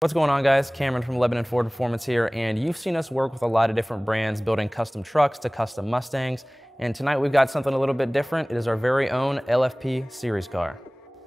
What's going on guys? Cameron from Lebanon Ford Performance here, and you've seen us work with a lot of different brands building custom trucks to custom Mustangs, and tonight we've got something a little bit different. It is our very own LFP series car.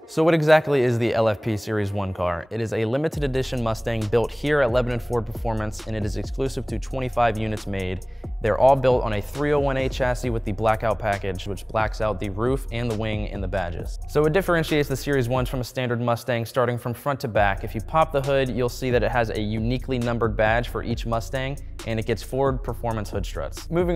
So what exactly is the LFP Series 1 car? It is a limited edition Mustang built here at Lebanon Ford Performance and it is exclusive to 25 units made. They're all built on a 301A chassis with the blackout package, which blacks out the roof and the wing and the badges. So it differentiates the Series 1s from a standard Mustang starting from front to back. If you pop the hood, you'll see that it has a uniquely numbered badge for each Mustang and it gets Ford Performance hood struts. Moving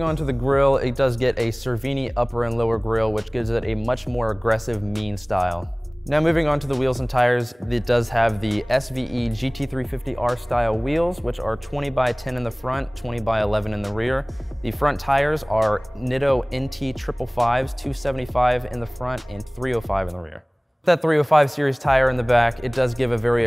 on to the grille, it does get a Cervini upper and lower grille, which gives it a much more aggressive, mean style. Now moving on to the wheels and tires, it does have the SVE GT350R style wheels, which are 20 by 10 in the front, 20 by 11 in the rear. The front tires are Nitto NT 555s, 275 in the front and 305 in the rear. That 305 series tire in the back, it does give a very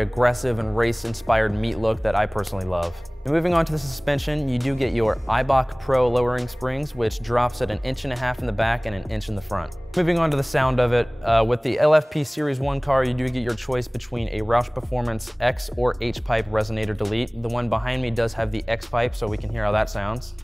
aggressive and race-inspired meat look that I personally love. And moving on to the suspension, you do get your Eibach Pro lowering springs, which drops at an inch and a half in the back and an inch in the front. Moving on to the sound of it, uh, with the LFP Series 1 car, you do get your choice between a Roush Performance X or H-pipe resonator delete. The one behind me does have the X-pipe, so we can hear how that sounds.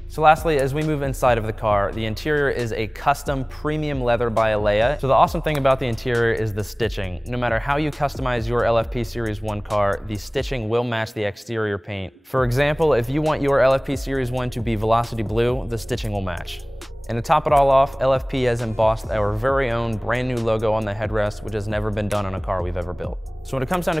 Lastly, as we move inside of the car, the interior is a custom premium leather by Alea. So the awesome thing about the interior is the stitching. No matter how you customize your LFP Series 1 car, the stitching will match the exterior paint. For example, if you want your LFP Series 1 to be Velocity Blue, the stitching will match. And to top it all off, LFP has embossed our very own brand new logo on the headrest, which has never been done on a car we've ever built. So when it comes down to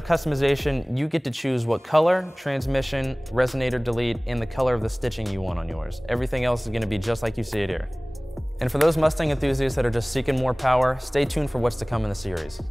customization, you get to choose what color, transmission, resonator delete, and the color of the stitching you want on yours. Everything else is gonna be just like you see it here. And for those Mustang enthusiasts that are just seeking more power, stay tuned for what's to come in the series.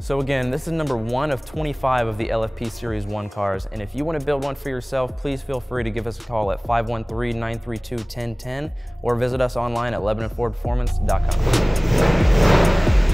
So again, this is number one of 25 of the LFP Series 1 cars, and if you want to build one for yourself, please feel free to give us a call at 513-932-1010 or visit us online at LebanonFordPerformance.com.